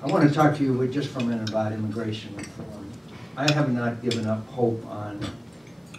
I want to talk to you just for a minute about immigration reform. I have not given up hope on,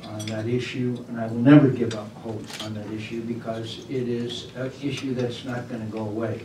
on that issue, and I will never give up hope on that issue because it is an issue that's not going to go away.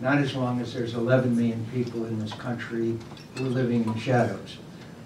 Not as long as there's 11 million people in this country who are living in shadows.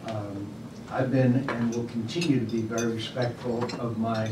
Um, I've been and will continue to be very respectful of my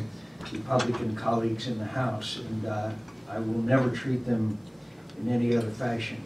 Republican colleagues in the House, and uh, I will never treat them in any other fashion.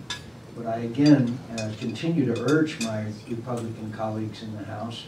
But I again uh, continue to urge my Republican colleagues in the House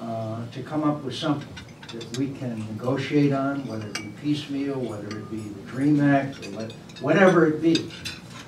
uh, to come up with something that we can negotiate on, whether it be piecemeal, whether it be the DREAM Act, or what- whatever it be.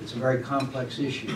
It's a very complex issue.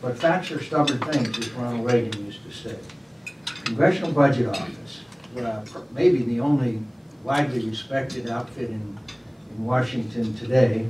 But facts are stubborn things, as Ronald Reagan used to say. Congressional Budget Office, uh, maybe the only widely respected outfit in, in Washington today,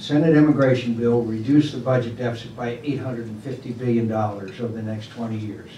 Senate immigration bill reduced the budget deficit by $850 billion over the next 20 years.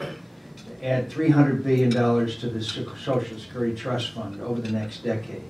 Add $300 billion to the Social Security Trust Fund over the next decade.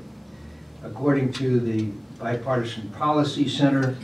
According to the Bipartisan Policy Center,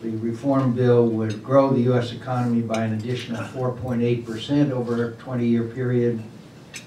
the reform bill would grow the U.S. economy by an additional 4.8% over a 20-year period,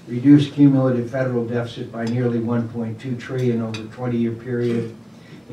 reduce cumulative federal deficit by nearly 1.2 trillion over a 20-year period,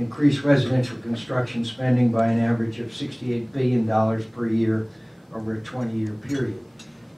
increase residential construction spending by an average of $68 billion per year over a 20-year period.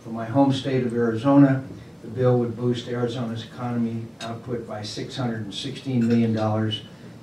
For my home state of Arizona, the bill would boost Arizona's economy output by $616 million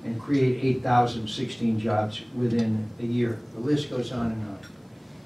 and create 8,016 jobs within a year. The list goes on and on.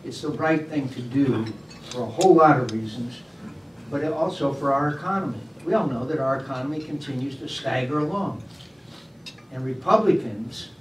It's the right thing to do for a whole lot of reasons, but also for our economy. We all know that our economy continues to stagger along. And Republicans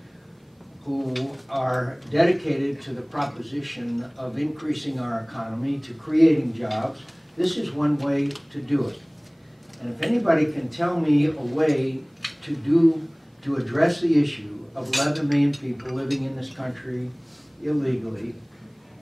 who are dedicated to the proposition of increasing our economy, to creating jobs, this is one way to do it. And if anybody can tell me a way to do, to address the issue of 11 million people living in this country illegally,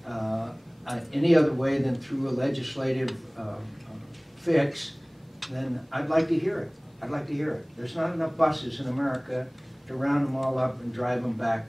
uh, uh, any other way than through a legislative uh, fix, then I'd like to hear it. I'd like to hear it. There's not enough buses in America to round them all up and drive them back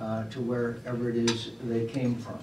uh, to wherever it is they came from.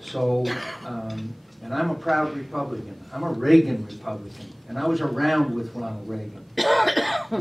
So, um, and I'm a proud Republican. I'm a Reagan Republican, and I was around with Ronald Reagan.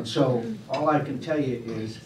So, all I can tell you is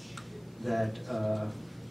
that uh,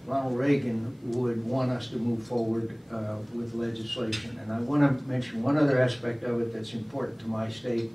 Ronald Reagan would want us to move forward uh, with legislation. And I want to mention one other aspect of it that's important to my state,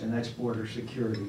and that's border security.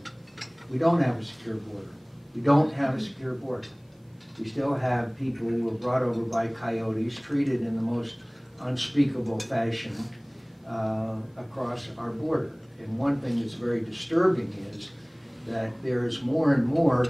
We don't have a secure border. We don't have a secure border. We still have people who were brought over by coyotes, treated in the most unspeakable fashion uh, across our border. And one thing that's very disturbing is that there is more and more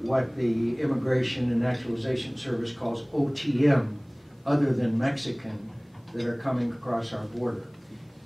what the Immigration and Naturalization Service calls OTM, other than Mexican, that are coming across our border.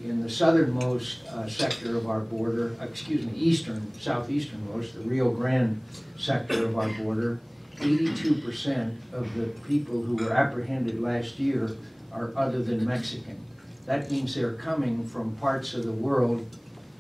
In the southernmost uh, sector of our border, excuse me, eastern, southeasternmost, the Rio Grande sector of our border, 82% of the people who were apprehended last year are other than Mexican. That means they're coming from parts of the world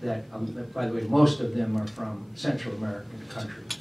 that, um, that, by the way, most of them are from Central American countries.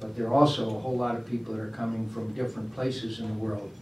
But there are also a whole lot of people that are coming from different places in the world.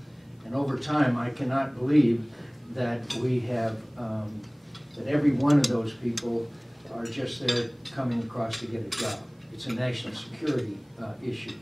And over time, I cannot believe that we have, um, that every one of those people are just there coming across to get a job. It's a national security uh, issue.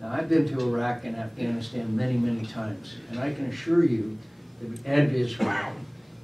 Now, I've been to Iraq and Afghanistan many, many times, and I can assure you that, and Israel,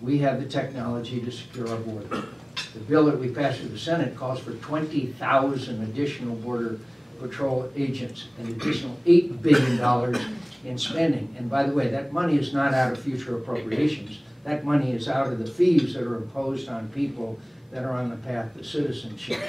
we have the technology to secure our border. The bill that we passed through the Senate calls for 20,000 additional border patrol agents, an additional $8 billion in spending. And by the way, that money is not out of future appropriations. That money is out of the fees that are imposed on people that are on the path to citizenship.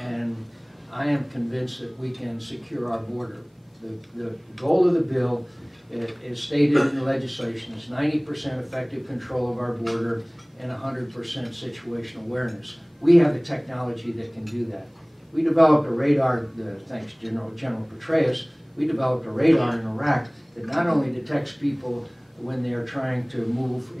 And I am convinced that we can secure our border. The, the goal of the bill, is stated in the legislation, is 90% effective control of our border and 100% situational awareness. We have the technology that can do that. We developed a radar, thanks General, General Petraeus, we developed a radar in Iraq that not only detects people when they are trying to move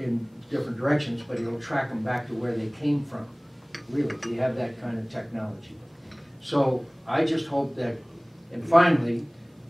in different directions, but it'll track them back to where they came from. Really, we have that kind of technology. So I just hope that, and finally,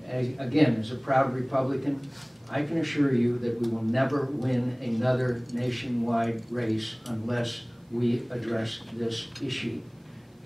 again, as a proud Republican, I can assure you that we will never win another nationwide race unless we address this issue.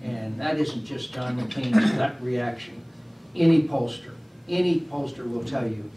And that isn't just John McCain's gut reaction. Any pollster, any pollster will tell you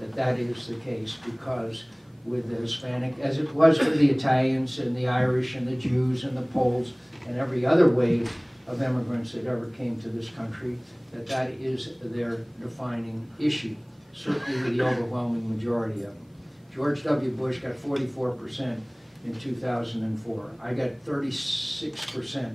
that that is the case because with the Hispanic, as it was for the Italians and the Irish and the Jews and the Poles and every other wave of immigrants that ever came to this country, that that is their defining issue, certainly with the overwhelming majority of them. George W. Bush got 44% in 2004. I got 36%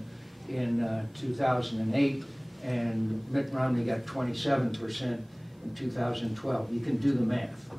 in uh, 2008, and Mitt Romney got 27% in 2012. You can do the math.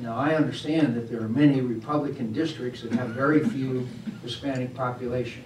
Now, I understand that there are many Republican districts that have very few Hispanic population.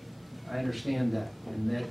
I understand that, and that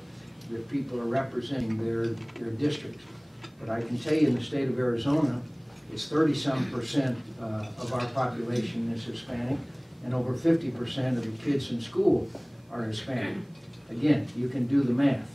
the people are representing their, their districts. But I can tell you in the state of Arizona, it's 30-some percent uh, of our population is Hispanic, and over 50% of the kids in school are Hispanic. Again, you can do the math.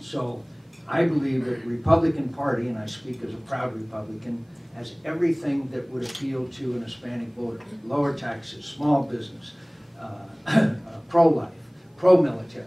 So I believe that Republican Party, and I speak as a proud Republican, has everything that would appeal to an Hispanic voter. Lower taxes, small business, uh, uh, pro-life, pro-military.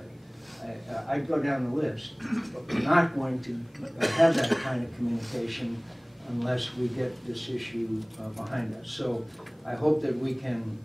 I- uh, I'd go down the list, but we're not going to have that kind of communication unless we get this issue uh, behind us. So I hope that we can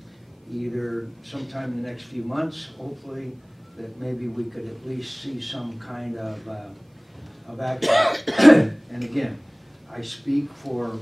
either sometime in the next few months, hopefully, that maybe we could at least see some kind of, uh, of action. And again, I speak for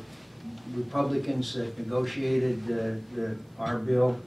Republicans that negotiated the, the, our bill.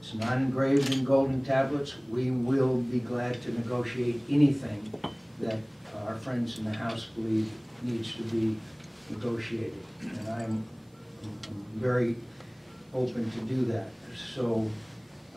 It's not engraved in golden tablets. We will be glad to negotiate anything that our friends in the House believe needs to be negotiated. And I'm, I'm very open to do that. So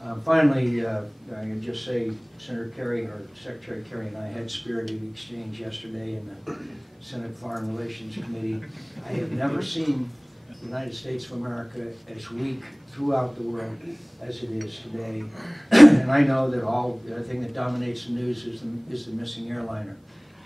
uh, finally, uh, I can just say Senator Kerry, or Secretary Kerry and I had spirited exchange yesterday in the Senate Foreign Relations Committee. I have never seen the United States of America as weak throughout the world as it is today. And I know that all, the thing that dominates the news is the, is the missing airliner.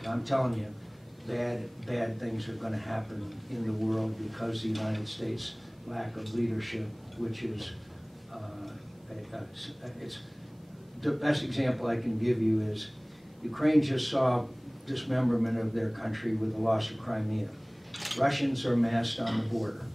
I'm telling you, bad, bad things are gonna happen in the world because the United States lack of leadership, which is, it's, the best example I can give you is Ukraine just saw dismemberment of their country with the loss of Crimea. Russians are massed on the border.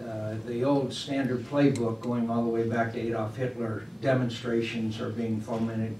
Uh, The old standard playbook going all the way back to Adolf Hitler, demonstrations are being fomented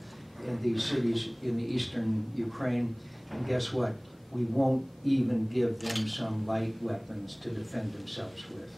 in these cities in the eastern Ukraine. And guess what? We won't even give them some light weapons to defend themselves with.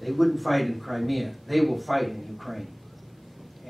They wouldn't fight in Crimea, they will fight in Ukraine.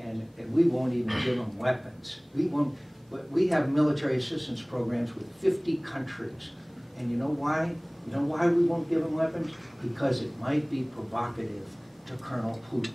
And, and we won't even give them weapons. We won't, but we have military assistance programs with 50 countries. And you know why? You know why we won't give them weapons? Because it might be provocative to Colonel Putin.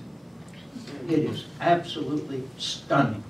It is absolutely stunning.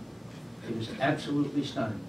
It is absolutely stunning.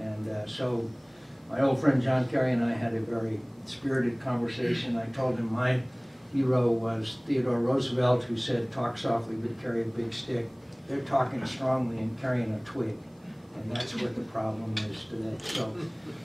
And uh, so, my old friend John Kerry and I had a very spirited conversation. I told him my hero was Theodore Roosevelt, who said, talk softly but carry a big stick. They're talking strongly and carrying a twig. And that's what the problem is today. So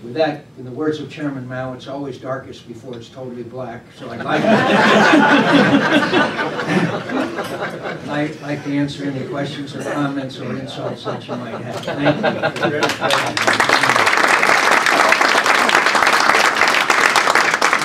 with that, in the words of Chairman Mao, it's always darkest before it's totally black. So I'd like, I'd like to answer any questions or comments or insults that you might have. Thank you.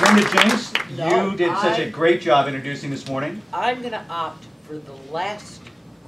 Linda Jenks, No, you did such a I- great job introducing this morning. I'm gonna opt for the last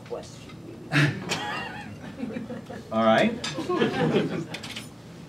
question. All right.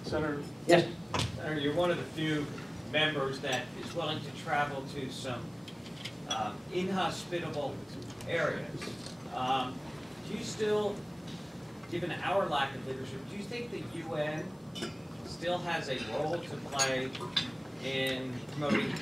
Senator, Yes, Senator, you're one of the few members that is willing to travel to some um, inhospitable areas. Um, Do you still, given our lack of leadership, do you think the UN still has a role to play in promoting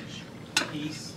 peace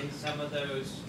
in some of those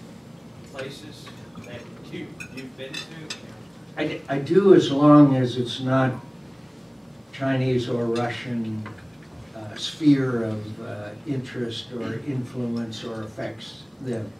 places that you, you've been to? I, I do as long as it's not Chinese or Russian uh, sphere of uh, interest or influence or affects them.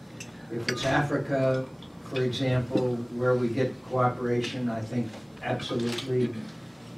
If it's Africa, for example, where we get cooperation, I think absolutely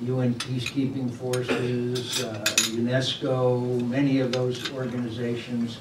UN peacekeeping forces, uh, UNESCO, many of those organizations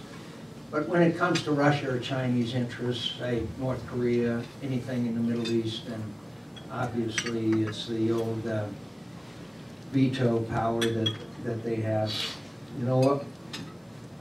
But when it comes to Russia or Chinese interests, say North Korea, anything in the Middle East, then obviously it's the old uh, veto power that, that they have. You know?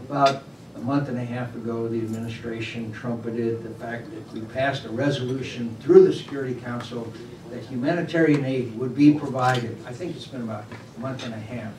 About a month and a half ago, the administration trumpeted the fact that we passed a resolution through the Security Council that humanitarian aid would be provided. I think it's been about a month and a half.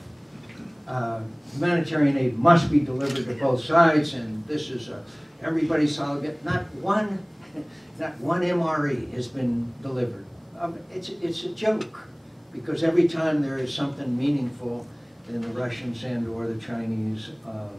Uh, Humanitarian aid must be delivered to both sides, and this is a, everybody's solid, not one, not one MRE has been delivered. Um, It's, it's a joke, because every time there is something meaningful, then the Russians and or the Chinese um,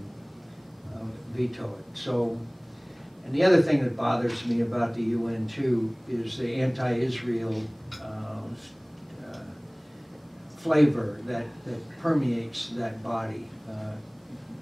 um, veto it. So, and the other thing that bothers me about the UN too is the anti-Israel uh, flavor that, that permeates that body. Uh,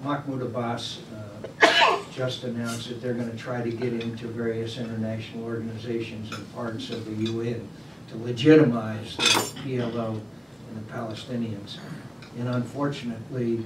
Mahmoud Abbas uh, just announced that they're gonna try to get into various international organizations and parts of the UN to legitimize the PLO and the Palestinians. And unfortunately,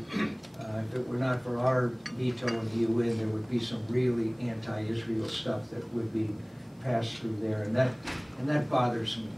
uh, if it were not for our veto in the UN, there would be some really anti-Israel stuff that would be passed through there. And that, and that bothers me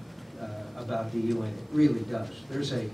about the UN. It really does. There's a,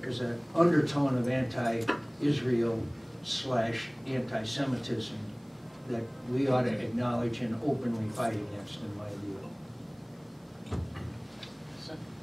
there's an undertone of anti-Israel slash anti-Semitism that we ought to acknowledge and openly fight against, in my view.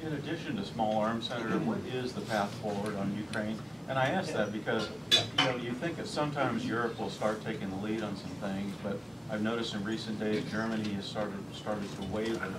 In addition to small arms, Senator, what is the path forward on Ukraine? And I ask that because, you know, you think that sometimes Europe will start taking the lead on some things, but I've noticed in recent days, Germany has started, started to waver.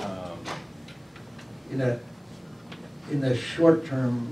Um, in a, in the short term,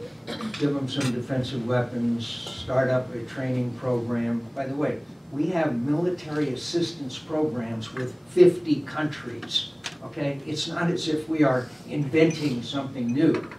give them some defensive weapons, start up a training program. By the way, we have military assistance programs with 50 countries, okay? It's not as if we are inventing something new.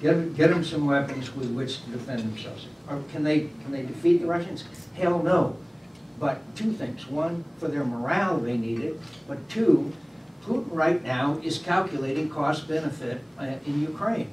Get get them some weapons with which to defend themselves. Or can they, can they defeat the Russians? Hell no. But two things. One, for their morale, they need it. But two, Putin right now is calculating cost benefit uh, in Ukraine.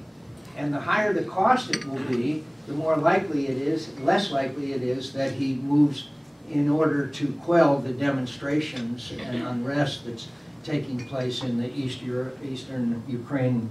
And the higher the cost it will be, the more likely it is, less likely it is that he moves in order to quell the demonstrations and unrest that's taking place in the East Euro- eastern Ukraine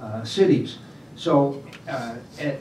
uh, cities. So uh, at-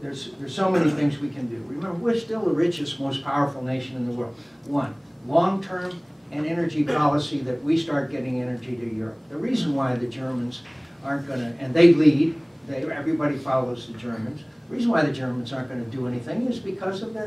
there's, there's so many things we can do. Remember, we're still the richest, most powerful nation in the world. One, long-term and energy policy that we start getting energy to Europe. The reason why the Germans aren't gonna, and they lead, they, everybody follows the Germans. The reason why the Germans aren't gonna do anything is because of their,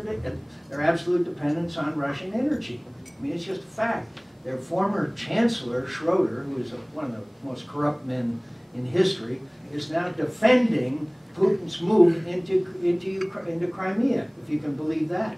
their absolute dependence on Russian energy. I mean, it's just a fact. Their former chancellor, Schroeder, who is a- one of the most corrupt men in history, is now defending Putin's move into, into, into Crimea, if you can believe that.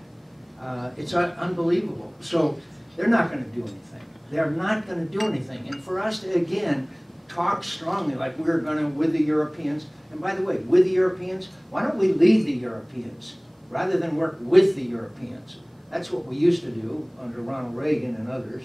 Uh, It's un- unbelievable. So they're not gonna do anything. They're not gonna do anything. And for us to, again, talk strongly like we're gonna with the Europeans, and by the way, with the Europeans, why don't we lead the Europeans rather than work with the Europeans? That's what we used to do under Ronald Reagan and others.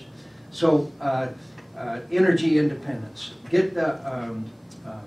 So, uh, uh, energy independence, get the, um, uh,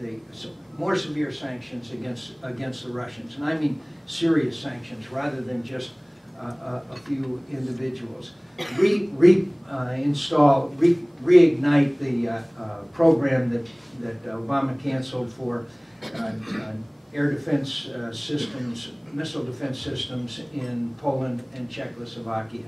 the s- more severe sanctions against, against the Russians. And I mean serious sanctions rather than just a, a few individuals. Re, re, uh, install, re, reignite the, uh, uh, program that, that Obama canceled for, uh, uh, air defense, systems, missile defense systems in Poland and Czechoslovakia.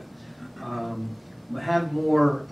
Um, have more,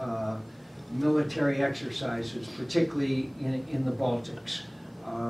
military exercises, particularly in, in the Baltics.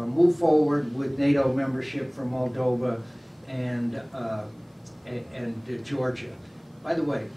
Move forward with NATO membership for Moldova and, and uh, Georgia. By the way,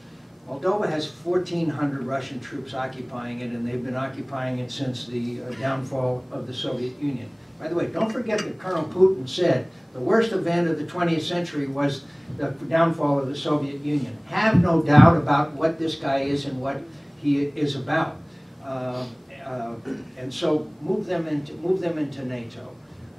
Moldova has 1,400 Russian troops occupying it, and they've been occupying it since the uh, downfall of the Soviet Union. By the way, don't forget that Colonel Putin said the worst event of the 20th century was the downfall of the Soviet Union. Have no doubt about what this guy is and what he is about. Uh, uh, And so move them into, move them into NATO.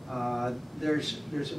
Uh, There's, there's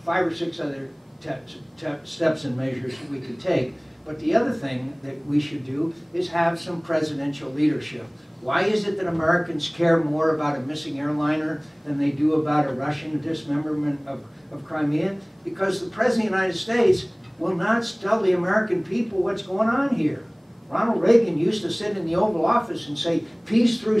five or six other steps and measures we could take, but the other thing that we should do is have some presidential leadership. Why is it that Americans care more about a missing airliner than they do about a Russian dismemberment of, of Crimea? Because the President of the United States will not tell the American people what's going on here. Ronald Reagan used to sit in the Oval Office and say, peace through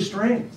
strength.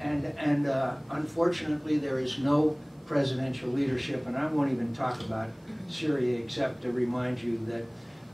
And, and uh, unfortunately, there is no presidential leadership, and I won't even talk about Syria except to remind you that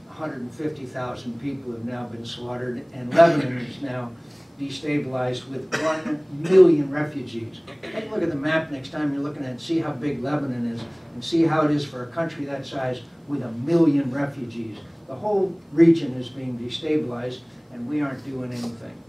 150,000 people have now been slaughtered, and Lebanon is now destabilized with 1 million refugees. Take a look at the map next time you're looking at it, see how big Lebanon is, and see how it is for a country that size with a million refugees. The whole region is being destabilized, and we aren't doing anything.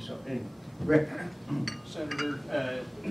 So, anyway, Rick? Senator, uh,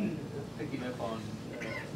picking up on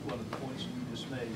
one of the points you just made,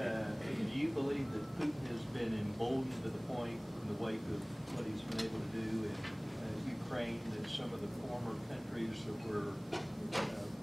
uh, do you believe that Putin has been emboldened to the point in the wake of what he's been able to do in uh, Ukraine, that some of the former countries that were uh,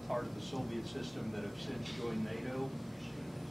part of the Soviet system that have since joined NATO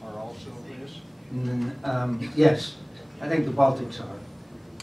are also at risk? Mm, um, Yes, I think the Baltics are,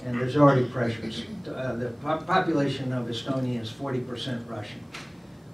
and there's already pressures. Uh, The po- population of Estonia is 40% Russian.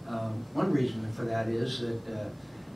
Um, One reason for that is that uh,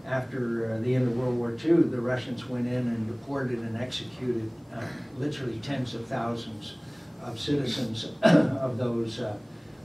after uh, the end of World War II, the Russians went in and deported and executed uh, literally tens of thousands of citizens of those uh,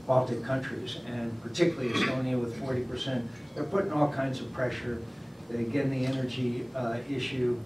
Baltic countries, and particularly Estonia with 40%. They're putting all kinds of pressure. Again, the energy uh, issue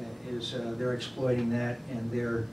uh, is, uh, they're exploiting that, and their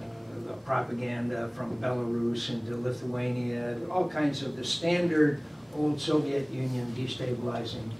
uh, the propaganda from Belarus into Lithuania, all kinds of the standard old Soviet Union destabilizing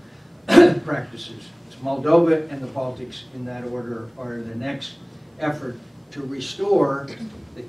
practices. It's Moldova and the Baltics in that order are the next effort to restore the,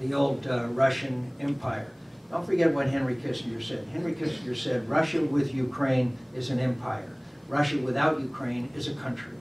the old uh, Russian Empire. Don't forget what Henry Kissinger said. Henry Kissinger said, Russia with Ukraine is an empire. Russia without Ukraine is a country.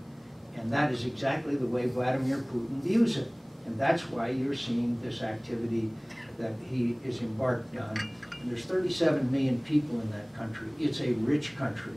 And that is exactly the way Vladimir Putin views it. And that's why you're seeing this activity that he is embarked on. And there's 37 million people in that country. It's a rich country.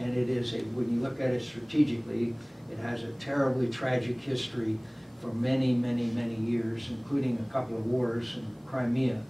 And it is a, when you look at it strategically, it has a terribly tragic history for many, many, many years, including a couple of wars in Crimea.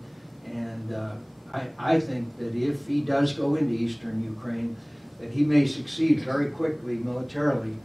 And uh, I, I think that if he does go into eastern Ukraine, that he may succeed very quickly militarily,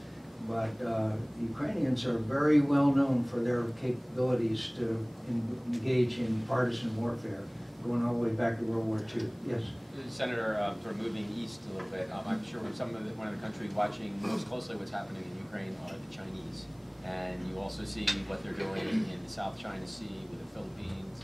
but uh, Ukrainians are very well known for their capabilities to en- engage in partisan warfare, going all the way back to World War II. Yes? Senator, um, sort of moving east a little bit, um, I'm sure some of the, one of the countries watching most closely what's happening in Ukraine are the Chinese. And you also see what they're doing in the South China Sea with the Philippines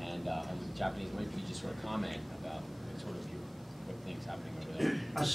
and, uh, the Japanese. Maybe you just sort of comment about sort of your, what things happening over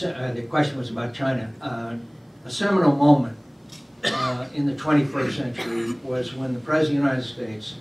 there. Uh, The question was about China. Uh, A seminal moment uh, in the 21st century was when the President of the United States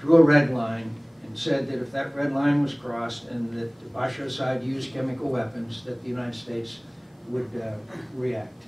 drew a red line said that if that red line was crossed and that the Bashar Assad used chemical weapons, that the United States would uh, react.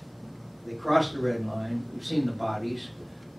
They crossed the red line, we've seen the bodies,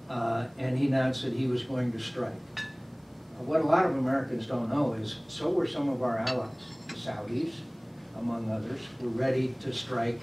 uh, and he announced that he was going to strike. What a lot of Americans don't know is, so were some of our allies, the Saudis, among others, were ready to strike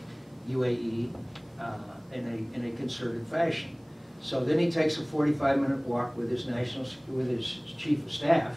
UAE uh, in a, in a concerted fashion. So then he takes a 45-minute walk with his national, with his chief of staff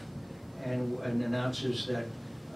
and, and announces that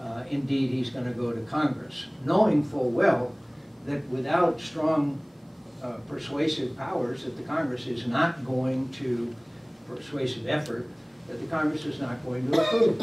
uh, indeed he's going to go to Congress, knowing full well that without strong uh, persuasive powers, that the Congress is not going to, persuasive effort, that the Congress is not going to approve.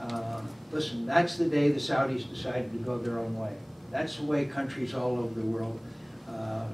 Uh, Listen, that's the day the Saudis decided to go their own way. That's the way countries all over the world uh,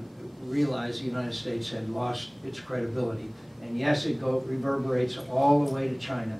realized the United States had lost its credibility. And yes, it go reverberates all the way to China.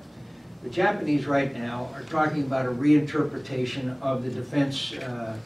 The Japanese right now are talking about a reinterpretation of the defense uh,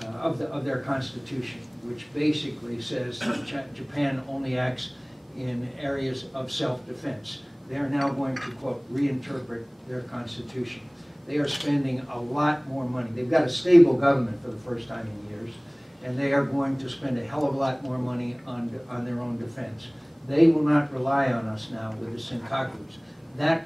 uh, of, the, of their constitution, which basically says that Japan only acts in areas of self-defense. They are now going to, quote, reinterpret their constitution. They are spending a lot more money. They've got a stable government for the first time in years, and they are going to spend a hell of a lot more money on, on their own defense. They will not rely on us now with the Senkakus. That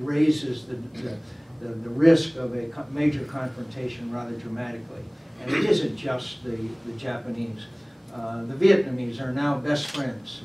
raises the, the, the, the risk of a major confrontation rather dramatically. And it isn't just the, the Japanese. Uh, the Vietnamese are now best friends,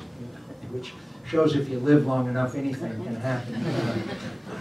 which shows if you live long enough, anything can happen.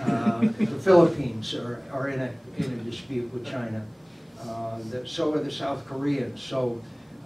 Uh, The Philippines are, are in a, in a dispute with China. Uh, the- So are the South Koreans. So,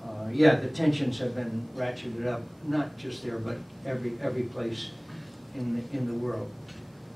uh, yeah, the tensions have been ratcheted up, not just there, but every, every place in, the in the world.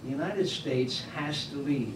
The United States has to lead.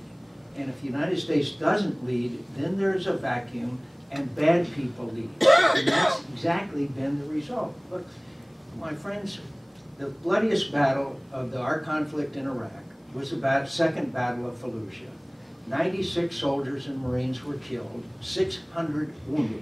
And if the United States doesn't lead, then there's a vacuum and bad people lead. And that's exactly been the result. Look, my friends, the bloodiest battle of the, our conflict in Iraq was the second battle of Fallujah. Ninety-six soldiers and Marines were killed, six hundred wounded.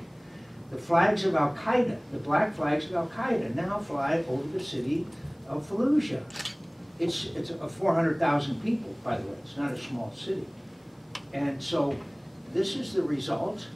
The flags of Al-Qaeda, the black flags of Al-Qaeda now fly over the city of Fallujah. It's, it's a four hundred thousand people, by the way, it's not a small city. And so, this is the result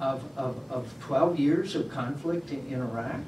of, of, of twelve years of conflict in, in Iraq,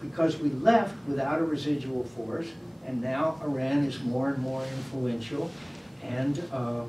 because we left without a residual force, and now Iran is more and more influential, and, uh,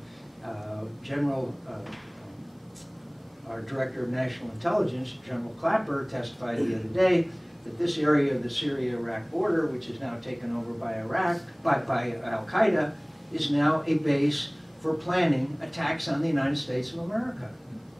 uh, General, uh, our Director of National Intelligence, General Clapper, testified the other day that this area of the Syria-Iraq border, which is now taken over by Iraq, by, by Al-Qaeda, is now a base for planning attacks on the United States of America.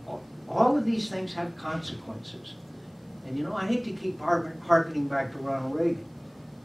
All- of these things have consequences. And you know, I hate to keep har- harkening back to Ronald Reagan,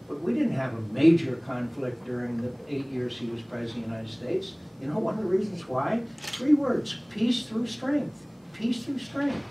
but we didn't have a major conflict during the eight years he was president of the United States. You know, one of the reasons why? Three words, peace through strength, peace through strength.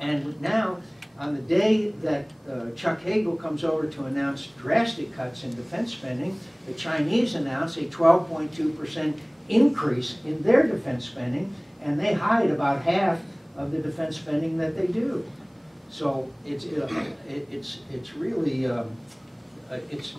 And now, on the day that uh, Chuck Hagel comes over to announce drastic cuts in defense spending, the Chinese announce a 12.2% increase in their defense spending, and they hide about half of the defense spending that they do. So it's, uh, it- it's, it's really, um, uh, it's,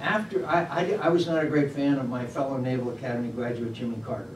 after, I, I, I was not a great fan of my fellow Naval Academy graduate Jimmy Carter.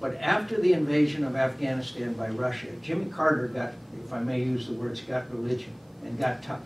But after the invasion of Afghanistan by Russia, Jimmy Carter got, if I may use the words, got religion and got tough.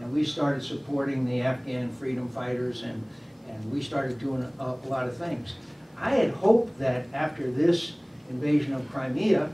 And we started supporting the Afghan freedom fighters and, and we started doing a, a lot of things. I had hoped that after this invasion of Crimea,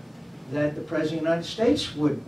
that the President of the United States would,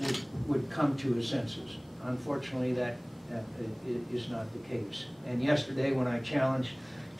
would, would come to his senses. Unfortunately, that, i- is not the case. And yesterday, when I challenged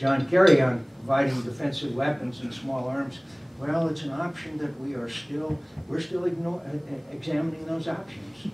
John Kerry on providing defensive weapons and small arms, well, it's an option that we are still, we're still uh, uh, examining those options.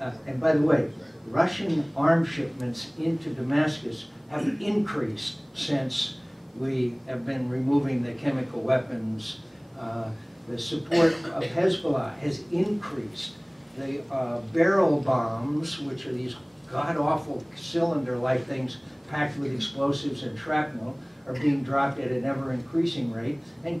Uh, And by the way, Russian arms shipments into Damascus have increased since we have been removing the chemical weapons. Uh, The support of Hezbollah has increased. The uh, barrel bombs, which are these god-awful cylinder-like things packed with explosives and shrapnel, are being dropped at an ever-increasing rate. And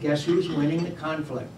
guess who's winning the conflict?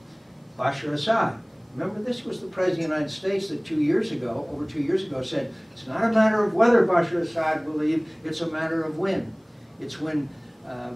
Bashar Assad. Remember, this was the President of the United States that two years ago, over two years ago, said, it's not a matter of whether Bashar Assad will leave, it's a matter of when. It's when uh, uh,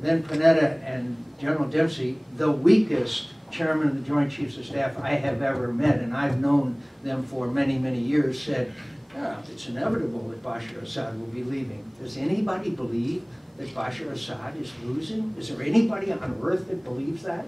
Ben Panetta and General Dempsey, the weakest chairman of the Joint Chiefs of Staff I have ever met, and I've known them for many, many years, said, yeah, it's inevitable that Bashar Assad will be leaving. Does anybody believe that Bashar Assad is losing? Is there anybody on earth that believes that?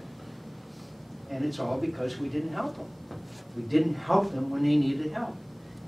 And it's all because we didn't help them. We didn't help them when they needed help.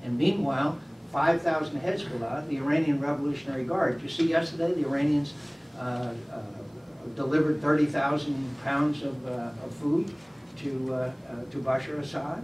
And meanwhile, 5,000 Hezbollah, the Iranian Revolutionary Guard, you see yesterday, the Iranians uh, uh, delivered 30,000 pounds of, uh, of food to, uh, uh, to Bashar Assad.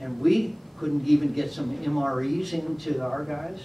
And we couldn't even get some MREs into our guys.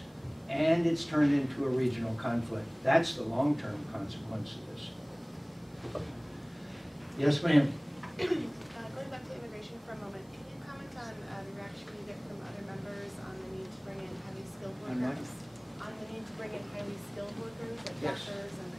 And it's turned into a regional conflict. That's the long-term consequence of this. Yes, ma'am? Uh, Going back to immigration for a moment, can you comment on uh, the reaction you get from other members on the need to bring in highly skilled On workers? On the need to bring in highly skilled workers, like Yes. doctors and...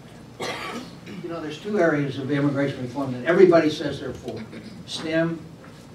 You know, there's two areas of immigration reform that everybody says they're for, STEM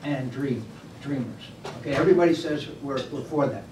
and dream, dreamers. Okay, everybody says we're, we're for that.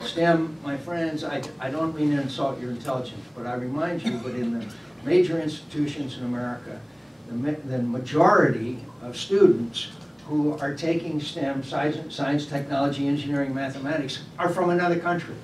STEM, my friends, I, I don't mean to insult your intelligence, but I remind you, but in the major institutions in America, the, the majority of students who are taking STEM, science, science, technology, engineering, mathematics, are from another country.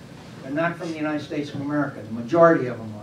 They're not from the United States of America, the majority of them.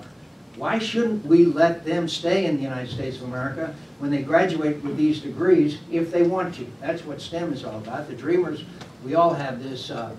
Why shouldn't we let them stay in the United States of America when they graduate with these degrees if they want to? That's what STEM is all about. The Dreamers, we all have this, uh,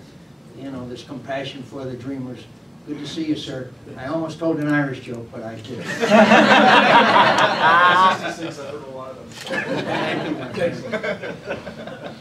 you know, this compassion for the dreamers. Good to see you, sir. I almost told an Irish joke, but I friend.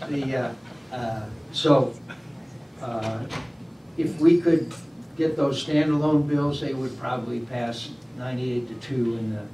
The, uh, uh, so, uh, if we could get those standalone bills, they would probably pass ninety-eight to two in the,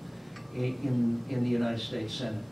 in, in the United States Senate.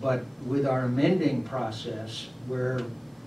But with our amending process, where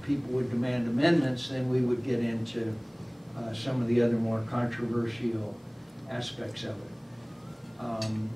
people would demand amendments, then we would get into uh, some of the other more controversial aspects of it. Um,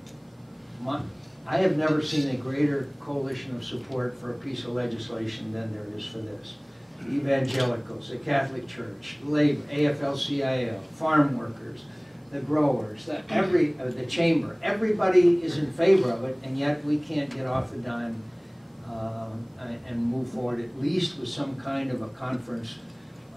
my- I have never seen a greater coalition of support for a piece of legislation than there is for this. Evangelicals, the Catholic Church, Labor, AFL-CIO, farm workers, the growers, the, every, uh, the chamber, everybody is in favor of it, and yet we can't get off the dime um, and move forward, at least with some kind of a conference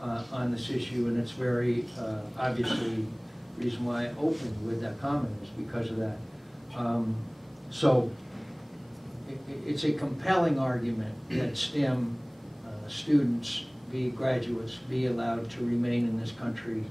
uh, on this issue, and it's very, uh, obviously, reason why I opened with that comment is because of that. Um, So, i- i- it's a compelling argument that STEM students, be graduates, be allowed to remain in this country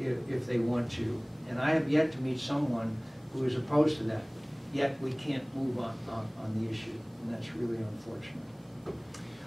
if, if they want to. And I have yet to meet someone who is opposed to that, yet we can't move on, on, on the issue, and that's really unfortunate.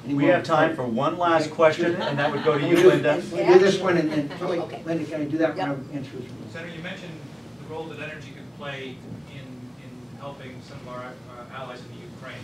Any We have time for one last question, and that would go to you, Linda. We'll do this one, and then, wait, Okay. Linda, can I do that Yep. one? Answer this one. Senator, you mentioned the role that energy could play in, in helping some of our uh, allies in the Ukraine.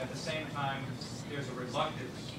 At the same time, there's a reluctance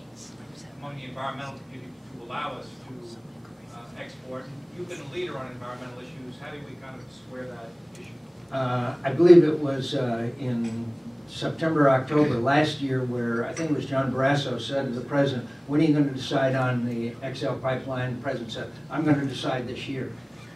among the environmental community to allow us to uh, export. You've been a leader on environmental issues. How do we kind of square that issue? Uh, I believe it was uh, in September, October last year where I think it was John Barrasso said to the president, when are you going to decide on the XL pipeline? The president said, I'm going to decide this year.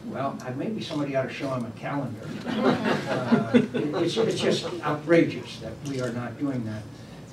Well, I- maybe somebody ought to show him a calendar. Uh, it- It's, it's just outrageous that we are not doing that.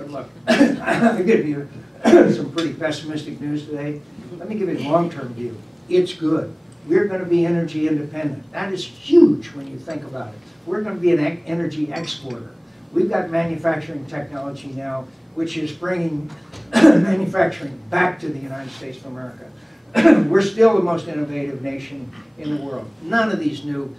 But look, I give you some pretty pessimistic news today. Let me give you a long-term view. It's good. We're going to be energy independent. That is huge when you think about it. We're going to be an energy exporter. We've got manufacturing technology now, which is bringing manufacturing back to the United States of America. We're still the most innovative nation in the world. None of these new,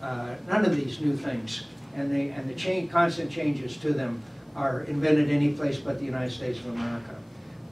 uh, none of these new things, and the, and the change, constant changes to them are invented any place but the United States of America.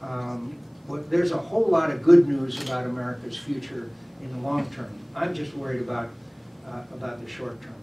Um, But there's a whole lot of good news about America's future in the long term. I'm just worried about, uh, about the short term.